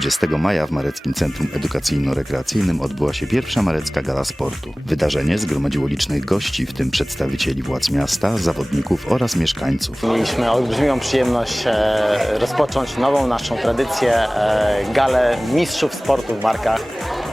20 maja w Mareckim Centrum Edukacyjno-Rekreacyjnym odbyła się pierwsza Marecka Gala Sportu. Wydarzenie zgromadziło licznych gości, w tym przedstawicieli władz miasta, zawodników oraz mieszkańców. Mieliśmy olbrzymią przyjemność e, rozpocząć nową naszą tradycję, e, galę mistrzów sportu w Markach.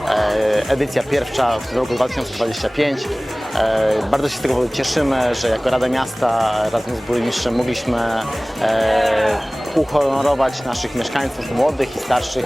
E, edycja pierwsza w roku 2025. E, bardzo się z tego powodu cieszymy, że jako Rada Miasta razem z burmistrzem mogliśmy e, uhonorować naszych mieszkańców młodych i starszych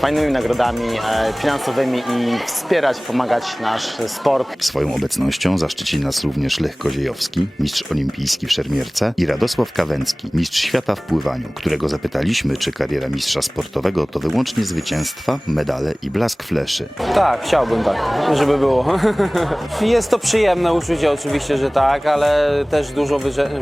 fajnymi nagrodami e, finansowymi i wspierać, pomagać nasz sport. Swoją obecnością zaszczycili nas również Lech Koziejowski, mistrz olimpijski w szermierce i Radosław Kawęcki, mistrz świata w pływaniu, którego zapytaliśmy, czy kariera mistrza sportowego to wyłącznie zwycięstwa, medale i blask fleszy. Tak, chciałbym tak, żeby było. Jest to przyjemne uczucie, oczywiście, że tak, ale też dużo wyrze-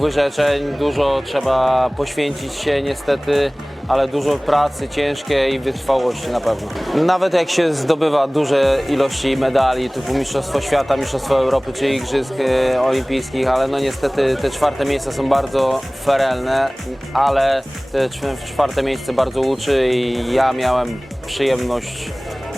wyrzeczeń, dużo trzeba poświęcić się niestety, ale dużo pracy ciężkiej i wytrwałości na pewno. Nawet jak się zdobywa duże ilości medali, typu Mistrzostwo Świata, Mistrzostwo Europy czy Igrzysk e, Olimpijskich, ale no niestety te czwarte miejsca są bardzo ferelne, ale te czw- czwarte miejsce bardzo uczy i ja miałem przyjemność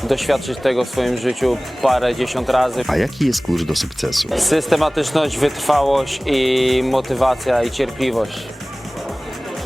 doświadczyć tego w swoim życiu parę dziesiąt razy. A jaki jest klucz do sukcesu? Systematyczność, wytrwałość i motywacja i cierpliwość.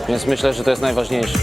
Więc myślę, że to jest najważniejsze.